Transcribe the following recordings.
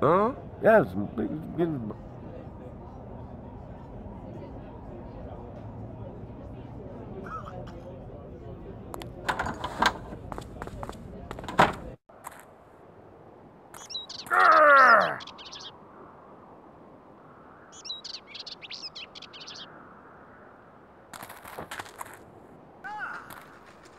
Huh? Yeah, it's,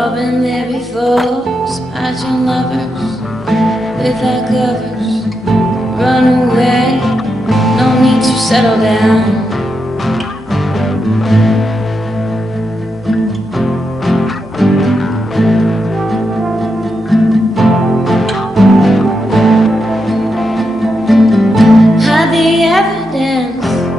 all been there before. Smashing lovers without covers. Run away, no need to settle down.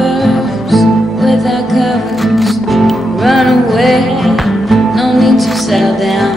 lovers without covers run away, no need to settle down.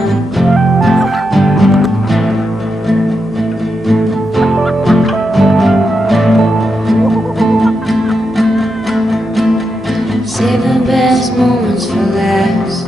Save the best moments for last,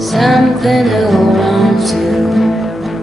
something to hold on to,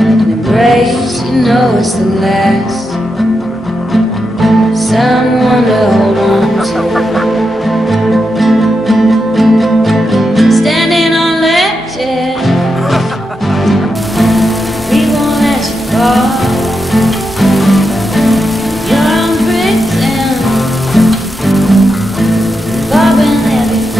an embrace you know it's the last.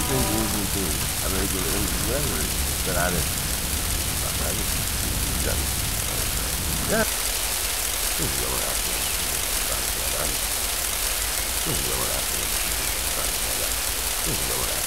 some things we can do. I mean, it was never that I didn't. I just done Yeah. This is after this. This is after this. This is after this. This is after this.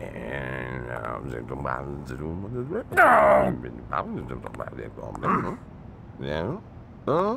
En nou, zijn toch maar te doen wat het werkt. Nou! Ik ben de toch maar dit om. Ja? Huh?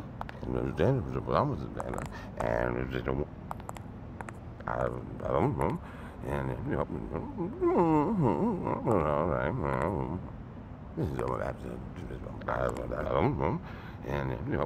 En dan zijn ze op allemaal te zijn. En dan zit om. Waarom? En ja. Dit is allemaal uit. Dit is allemaal uit. Waarom? En ja.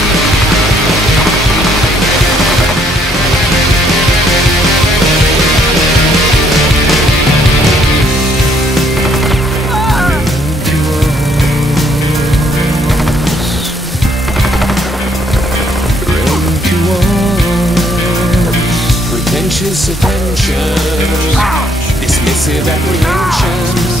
Dismissive apprehensions.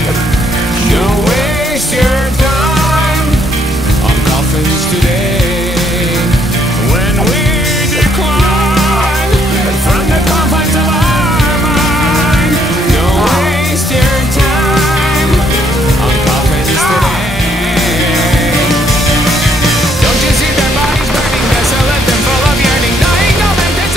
Don't waste your time.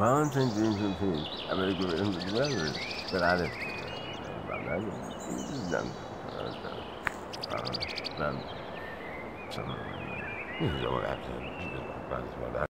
mountain into things. I'm going to go him the development. But I didn't. This is all I have to do.